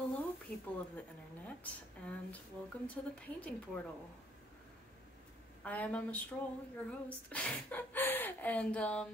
Hello, people of the internet, and welcome to the Painting Portal. I am Emma Stroll, your host, and um,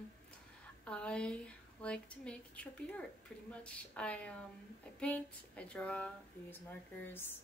I like to make trippy art. Pretty much, I um, I paint, I draw, I use markers,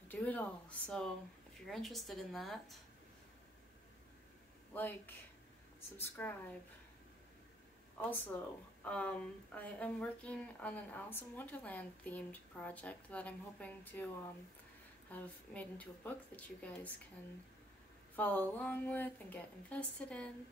I do it all. So if you're interested in that, like, subscribe. Also, um, I am working on an Alice in Wonderland themed project that I'm hoping to um, have made into a book that you guys can follow along with and get invested in.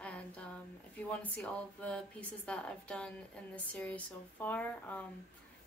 And um, if you want to see all the pieces that I've done in this series so far, um,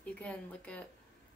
you can look at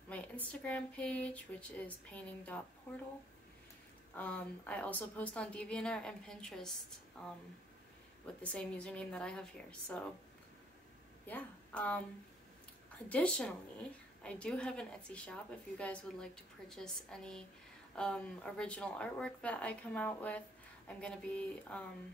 my Instagram page, which is painting.portal. Um, I also post on DeviantArt and Pinterest um, with the same username that I have here. So, yeah. Um, additionally, I do have an Etsy shop if you guys would like to purchase any um, original artwork that I come out with. I'm going to be, um,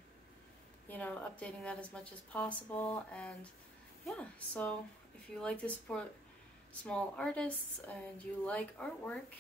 you know, updating that as much as possible. And yeah, so if you like to support small artists and you like artwork,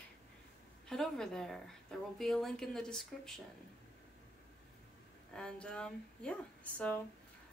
head over there. There will be a link in the description. And um, yeah, so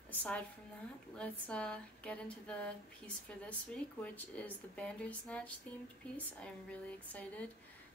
aside from that, let's uh, get into the piece for this week, which is the Bandersnatch themed piece. I am really excited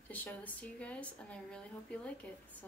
to show this to you guys, and I really hope you like it. So.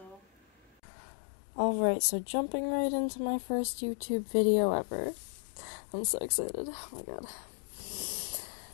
Alright, so jumping right into my first YouTube video ever. I'm so excited. Oh my god.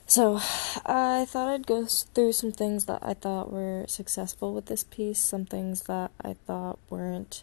So, I thought I'd go through some things that I thought were successful with this piece, some things that I thought weren't,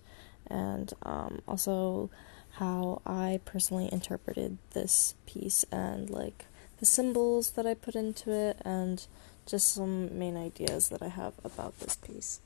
and um, also how I personally interpreted this piece and like the symbols that I put into it, and just some main ideas that I have about this piece.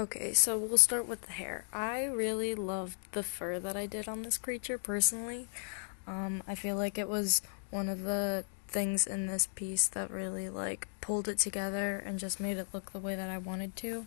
Okay, so we'll start with the hair. I really loved the fur that I did on this creature personally. Um, I feel like it was one of the things in this piece that really like pulled it together and just made it look the way that I wanted to.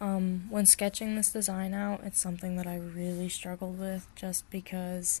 Um, when sketching this design out, it's something that I really struggled with just because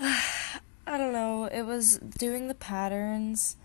uh, I don't know, it was doing the patterns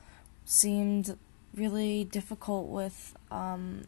seemed really difficult with um,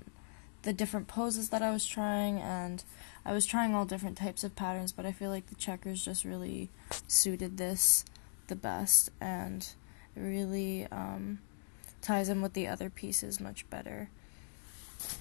the different poses that I was trying and I was trying all different types of patterns, but I feel like the checkers just really suited this the best and really um, ties in with the other pieces much better.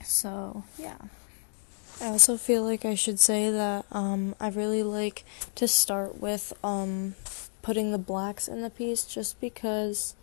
So, yeah. I also feel like I should say that um, I really like to start with um, putting the blacks in the piece just because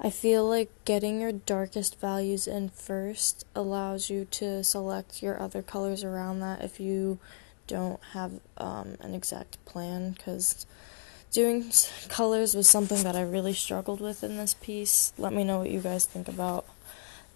I feel like getting your darkest values in first allows you to select your other colors around that if you don't have um, an exact plan because doing colors was something that I really struggled with in this piece. Let me know what you guys think about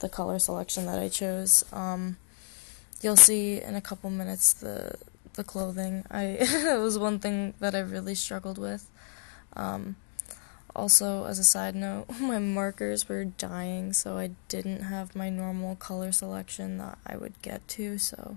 the color selection that I chose. Um, you'll see in a couple minutes the the clothing. I it was one thing that I really struggled with. Um, also, as a side note, my markers were dying, so I didn't have my normal color selection that I would get to, so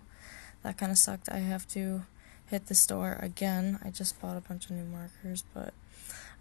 that kind of sucked. I have to hit the store again. I just bought a bunch of new markers, but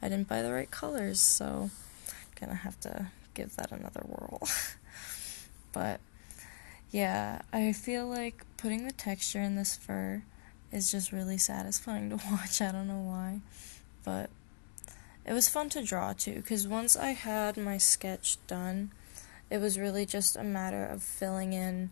I didn't buy the right colors, so gonna have to give that another whirl. but yeah, I feel like putting the texture in this fur is just really satisfying to watch. I don't know why, but it was fun to draw too because once I had my sketch done, it was really just a matter of filling in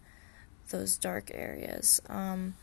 those dark areas. Um,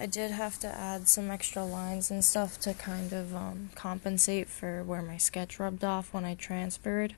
I did have to add some extra lines and stuff to kind of um, compensate for where my sketch rubbed off when I transferred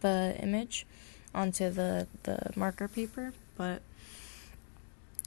the image onto the, the marker paper. But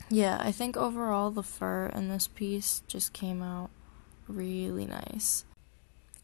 yeah, I think overall the fur in this piece just came out really nice.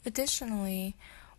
Additionally,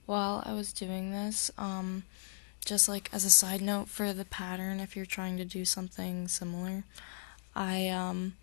while I was doing this, um, just like as a side note for the pattern, if you're trying to do something similar, I um,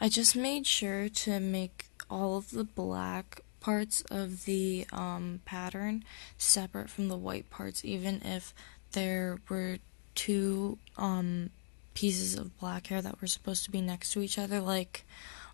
I just made sure to make all of the black parts of the um, pattern separate from the white parts, even if there were two um, pieces of black hair that were supposed to be next to each other, like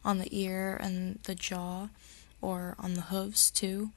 on the ear and the jaw, or on the hooves too.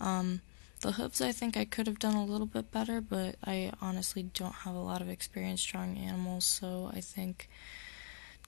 Um, the hooves, I think I could have done a little bit better, but I honestly don't have a lot of experience drawing animals, so I think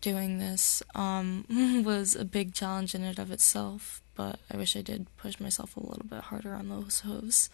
doing this um, was a big challenge in and of itself. But I wish I did push myself a little bit harder on those hooves.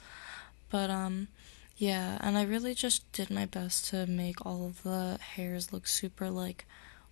But um, yeah, and I really just did my best to make all of the hairs look super like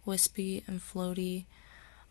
wispy and floaty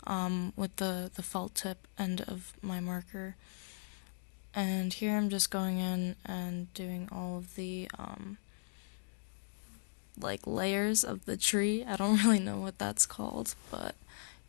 um, with the, the felt tip end of my marker. And here I'm just going in and doing all of the um, like layers of the tree. I don't really know what that's called, but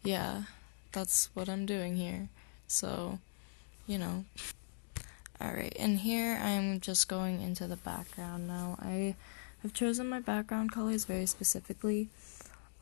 yeah, that's what I'm doing here. So, you know. Alright, and here I'm just going into the background now. I have chosen my background colors very specifically.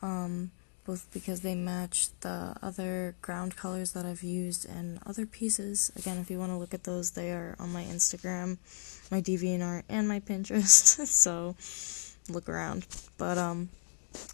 Um, both because they match the other ground colors that I've used in other pieces. Again, if you want to look at those, they are on my Instagram, my DeviantArt, and my Pinterest. so look around. But um,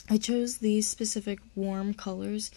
I chose these specific warm colors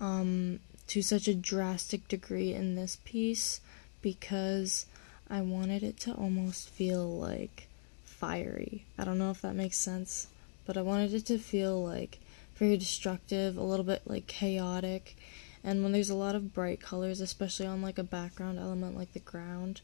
um, to such a drastic degree in this piece because I wanted it to almost feel like fiery. I don't know if that makes sense, but I wanted it to feel like very destructive, a little bit like chaotic. And when there's a lot of bright colors, especially on like a background element like the ground,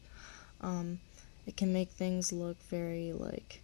um, it can make things look very like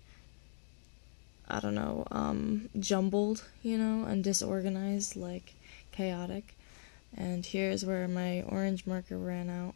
I don't know, um, jumbled, you know, and disorganized, like chaotic. And here's where my orange marker ran out.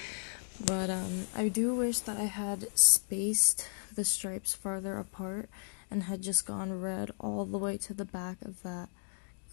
but um, I do wish that I had spaced the stripes farther apart and had just gone red all the way to the back of that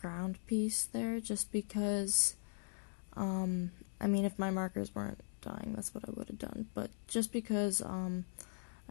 ground piece there just because um I mean if my markers weren't dying that's what I would have done but just because um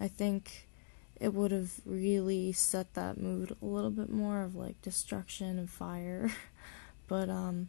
I think it would have really set that mood a little bit more of like destruction and fire but um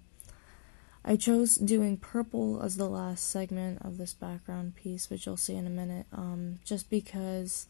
I chose doing purple as the last segment of this background piece which you'll see in a minute um just because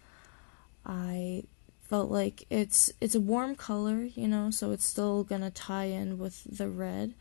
I felt like it's it's a warm color, you know, so it's still gonna tie in with the red,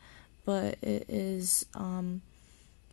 but it is um,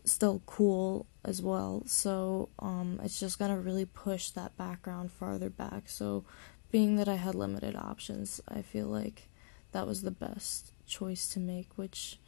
still cool as well. So um, it's just gonna really push that background farther back. So being that I had limited options, I feel like that was the best choice to make, which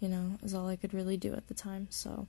you know is all I could really do at the time. So.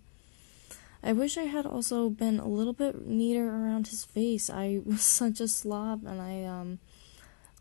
I wish I had also been a little bit neater around his face. I was such a slob and I um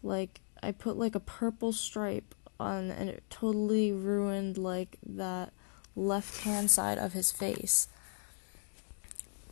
like I put like a purple stripe on and it totally ruined like that left hand side of his face.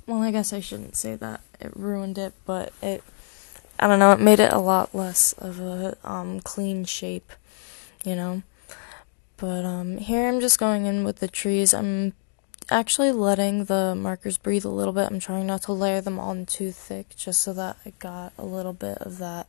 Well, I guess I shouldn't say that. It ruined it, but it I don't know, it made it a lot less of a um clean shape, you know. But um here I'm just going in with the trees. I'm actually letting the markers breathe a little bit. I'm trying not to layer them on too thick just so that I got a little bit of that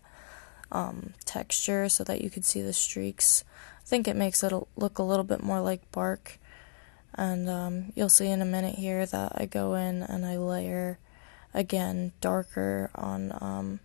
um, texture so that you could see the streaks. I think it makes it look a little bit more like bark. And um, you'll see in a minute here that I go in and I layer again darker on um,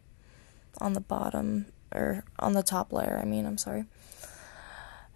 on the bottom or on the top layer. I mean, I'm sorry.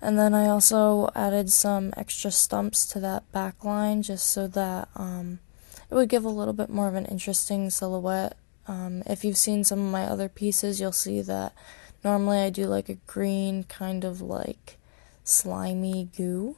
And then I also added some extra stumps to that back line just so that um, it would give a little bit more of an interesting silhouette. Um, if you've seen some of my other pieces, you'll see that normally I do like a green kind of like slimy goo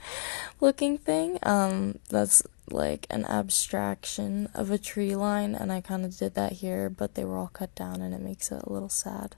looking thing. Um, that's like an abstraction of a tree line, and I kind of did that here, but they were all cut down and it makes it a little sad.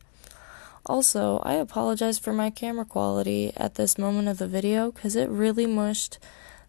Also, I apologize for my camera quality at this moment of the video because it really mushed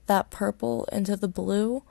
that purple into the blue,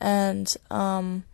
and um,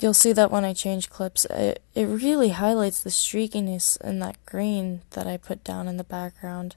you'll see that when I change clips, it, it really highlights the streakiness in that green that I put down in the background.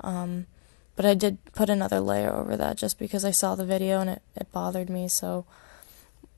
Um, but I did put another layer over that just because I saw the video and it, it bothered me, so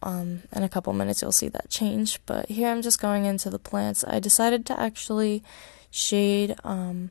um, in a couple minutes, you'll see that change. But here I'm just going into the plants. I decided to actually shade um,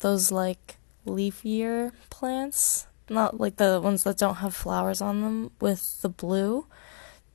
those like leafier plants, not like the ones that don't have flowers on them, with the blue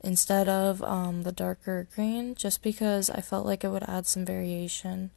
instead of um, the darker green, just because I felt like it would add some variation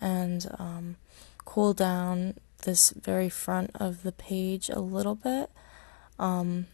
and um, cool down this very front of the page a little bit. Um,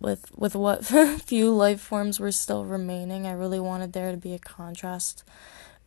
with with what few life forms were still remaining. I really wanted there to be a contrast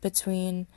between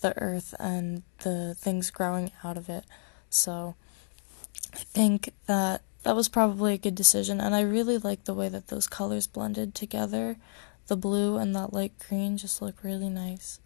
the earth and the things growing out of it. So I think that that was probably a good decision and I really like the way that those colors blended together. The blue and that light green just look really nice.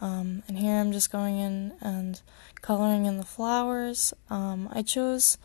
Um, and here I'm just going in and coloring in the flowers. Um, I chose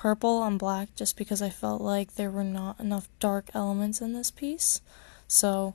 purple and black just because I felt like there were not enough dark elements in this piece. So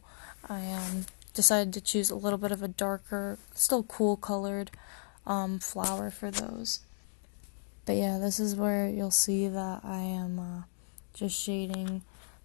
I um, decided to choose a little bit of a darker, still cool colored um, flower for those. But yeah, this is where you'll see that I am uh, just shading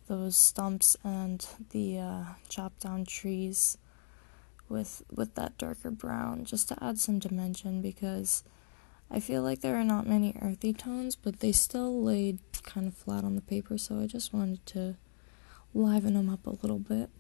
those stumps and the uh, chopped down trees with with that darker brown just to add some dimension because I feel like there are not many earthy tones, but they still laid kind of flat on the paper, so I just wanted to liven them up a little bit.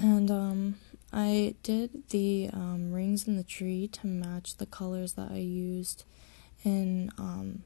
And um, I did the um, rings in the tree to match the colors that I used in um,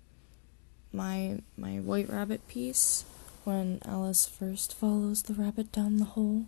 my my white rabbit piece when Alice first follows the rabbit down the hole.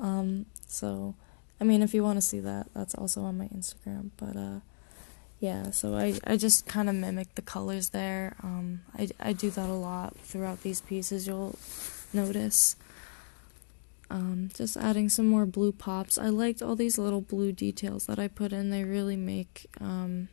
Um, so, I mean, if you want to see that, that's also on my Instagram. But uh, yeah, so I, I just kind of mimic the colors there. Um, I, I do that a lot throughout these pieces, you'll notice. Um, just adding some more blue pops. I liked all these little blue details that I put in. They really make um,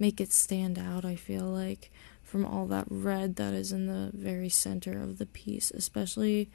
make it stand out. I feel like from all that red that is in the very center of the piece, especially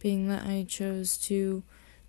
being that I chose to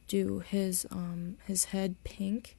do his um, his head pink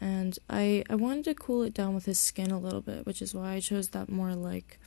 and I I wanted to cool it down with his skin a little bit, which is why I chose that more like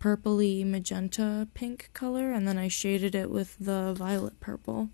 purpley magenta pink color, and then I shaded it with the violet purple.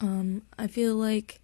Um, I feel like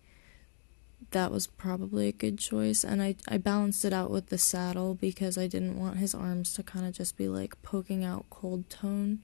that was probably a good choice, and I I balanced it out with the saddle because I didn't want his arms to kind of just be like poking out cold tone,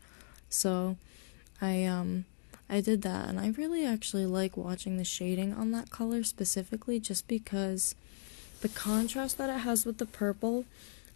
so I um I did that, and I really actually like watching the shading on that color specifically just because the contrast that it has with the purple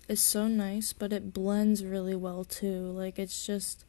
is so nice, but it blends really well too. Like it's just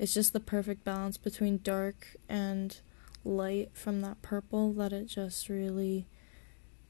it's just the perfect balance between dark and light from that purple that it just really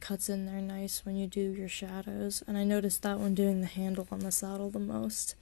cuts in there nice when you do your shadows. And I noticed that when doing the handle on the saddle the most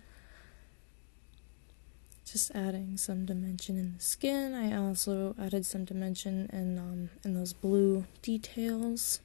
just adding some dimension in the skin. I also added some dimension in um, in those blue details.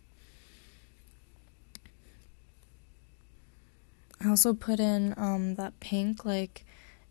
I also put in um, that pink like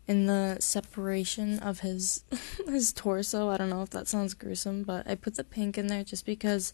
in the separation of his his torso. I don't know if that sounds gruesome, but I put the pink in there just because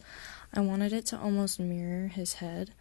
I wanted it to almost mirror his head.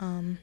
Um,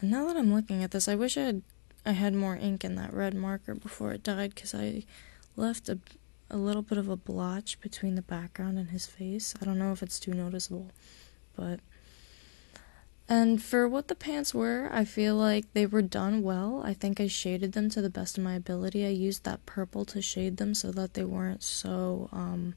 and now that I'm looking at this, I wish I had I had more ink in that red marker before it died because I left a, a little bit of a blotch between the background and his face. I don't know if it's too noticeable, but. And for what the pants were, I feel like they were done well. I think I shaded them to the best of my ability. I used that purple to shade them so that they weren't so, um,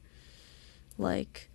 like,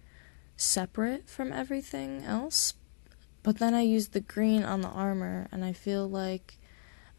separate from everything else. But then I used the green on the armor, and I feel like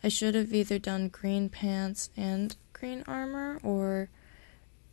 I should have either done green pants and green armor or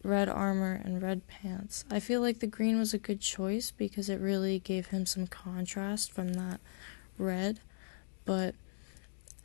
red armor and red pants. I feel like the green was a good choice because it really gave him some contrast from that red, but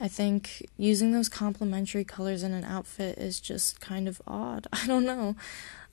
I think using those complementary colors in an outfit is just kind of odd. I don't know.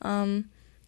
Um,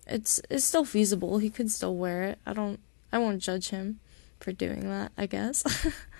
it's it's still feasible. He could still wear it. I don't I won't judge him for doing that, I guess.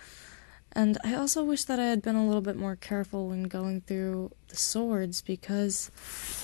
And I also wish that I had been a little bit more careful when going through the swords because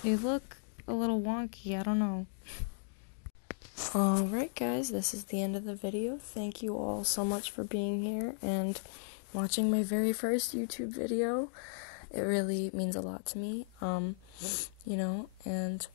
they look a little wonky. I don't know. Alright, guys, this is the end of the video. Thank you all so much for being here and watching my very first YouTube video. It really means a lot to me. Um, you know, and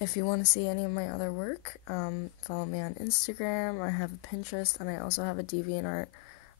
if you want to see any of my other work, um, follow me on Instagram. I have a Pinterest and I also have a DeviantArt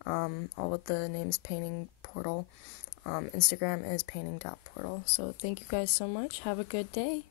um, all with the names Painting Portal. Um, Instagram is painting.portal. So thank you guys so much. Have a good day.